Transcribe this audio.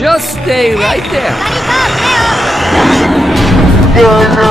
Just stay right there. Oh.